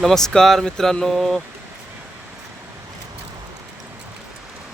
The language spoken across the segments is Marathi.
नमस्कार मित्रांनो.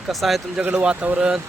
कसं आहे तुमच्याकडं वातावरण?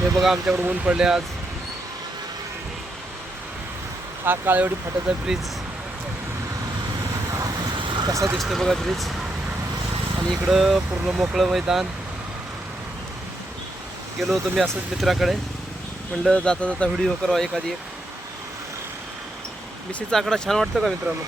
हे बघा आमच्याकडे ऊन पडले आज. हा काळेवाडी फाट्याचा ब्रिज कसा दिसतो बघा ब्रिज आणि इकडं पूर्ण मोकळं मैदान. गेलो होतो मी असंच मित्राकडे. म्हणलं जाता जाता व्हिडिओ करावा एखादी एक. मिशीचा आकडा छान वाटतो का मित्रांनो?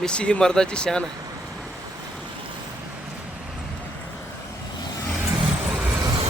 मिशी ही मर्दाची शान आहे.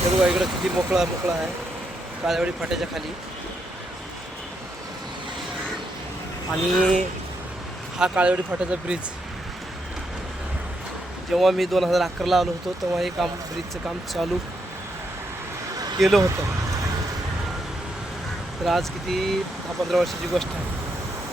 हे बघा इकडं किती मोकळा मोकळा आहे. काळेवाडी फाट्याच्या खाली. आणि हा काळेवाडी फाट्याचा ब्रिज जेव्हा मी दोन हजार अकराला आलो होतो तेव्हा हे काम ब्रिजचं काम चालू केलं होतं. तर आज किती दहा पंधरा वर्षाची गोष्ट आहे.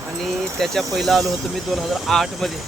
आणि त्याच्या पहिला आलो होतो मी दोन हजार आठमध्ये.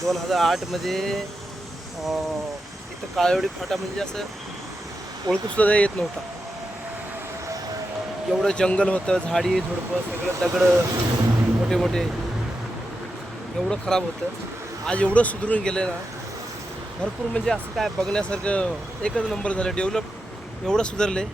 दोन हजार आठमध्ये इथं काळवडी फाटा म्हणजे असं ओळखूसुद्धा येत नव्हता. एवढं जंगल होतं झाडी झुडपं सगळं दगडं मोठे मोठे. एवढं खराब होतं. आज एवढं सुधरून गेलं ना भरपूर म्हणजे असं काय बघण्यासारखं एकच नंबर झालं. डेव्हलप एवढं सुधारले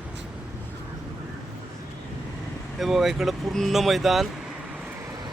हे बघा इकडं पूर्ण मैदान.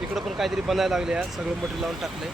इकडं पण काहीतरी बनायला लागले आहे सगळं मटेरियल लावून टाकलंय.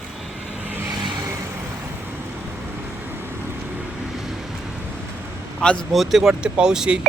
आज बहुतेक वाटते पाऊस येईल.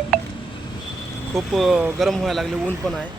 खूप गरम व्हायला लागले. ऊन पण आहे.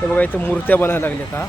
हे बघा इथं मूर्त्या बनायला लागल्या का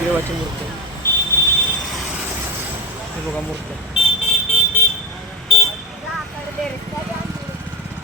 देवाची मूर्ती हे बघा मूर्ती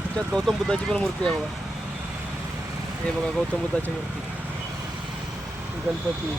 त्याच्यात गौतम बुद्धाची पण मूर्ती आहे बघा. हे बघा गौतम बुद्धाची मूर्ती. गणपती.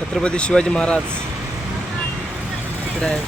छत्रपती शिवाजी महाराज. इकडे आहे.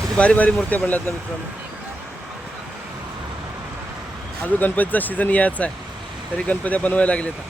किती भारी भारी मूर्त्या बनल्यात ना मित्रांनो. अजून गणपतीचा सीझन यायचा आहे. तरी गणपत्या बनवायला लागले तर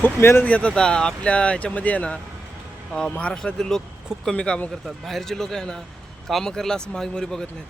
खूप मेहनत घेतात आपल्या ह्याच्यामध्ये आहे ना महाराष्ट्रातील लोक खूप कमी कामं करतात. बाहेरचे लोक आहे ना कामं करायला असं मागमोरी बघत नाहीत.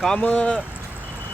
कामं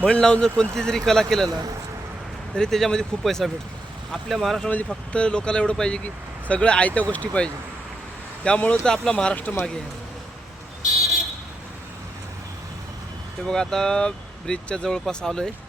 म्हण लावून जर कोणती जरी कला केलं ना तरी त्याच्यामध्ये खूप पैसा भेटतो. आपल्या महाराष्ट्रामध्ये फक्त लोकांना एवढं पाहिजे की सगळ्या आयत्या गोष्टी पाहिजे. त्यामुळं तर आपला महाराष्ट्र मागे आहे. ते बघा आता ब्रिजच्या जवळपास आलो आहे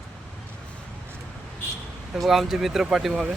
हे बघा आमचे मित्र पाठीमागे.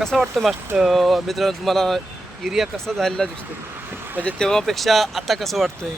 कसं वाटतं मास्टर मित्र तुम्हाला एरिया कसा झालेला दिसतो म्हणजे तेव्हापेक्षा आता कसं वाटतंय?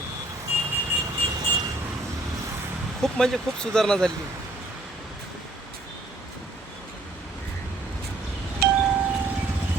खूप म्हणजे खूप सुधारणा झाली.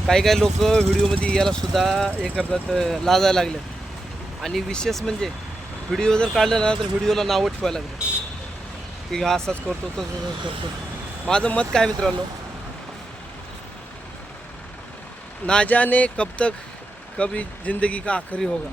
काही काही लोक व्हिडिओमध्ये याला सुद्धा हे करतात लाजायला लागले आणि विशेष म्हणजे व्हिडिओ जर काढलं ना तर व्हिडिओला नावं ठेवायला लागलं की हा असाच करतो तसं करतो. माझं मत काय मित्रांनो? नाजाने कब तक कभी जिंदगी का आखरी होगा?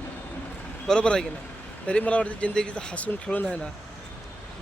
बरोबर आहे की नाही? तरी मला वाटतं जिंदगीचं हसून खेळून आहे ना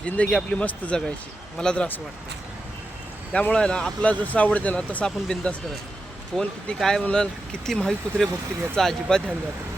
जिंदगी आपली मस्त जगायची मला तर असं वाटतं. त्यामुळं आहे ना आपला जसं आवडते ना तसं आपण बिंदास करायचं. कोण किती काय म्हणाल किती माही कुत्रे भोगतील ह्याचं अजिबात ध्यान जातं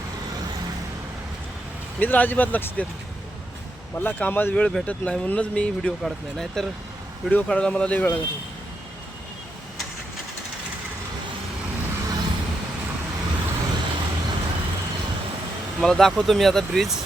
मी तर अजिबात लक्ष देत नाही. मला कामात वेळ भेटत नाही म्हणूनच मी व्हिडिओ काढत नाही. नाहीतर व्हिडिओ काढायला मला लई वेळ लागत नाही. मला दाखवतो मी आता ब्रिज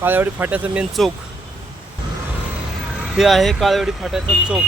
काळेवाडी फाट्याचं मेन चौक. हे आहे काळेवाडी फाट्याचं चौक.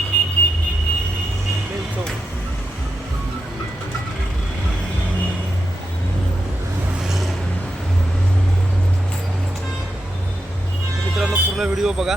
व्हिडिओ बघा.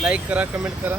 लाईक करा कमेंट करा.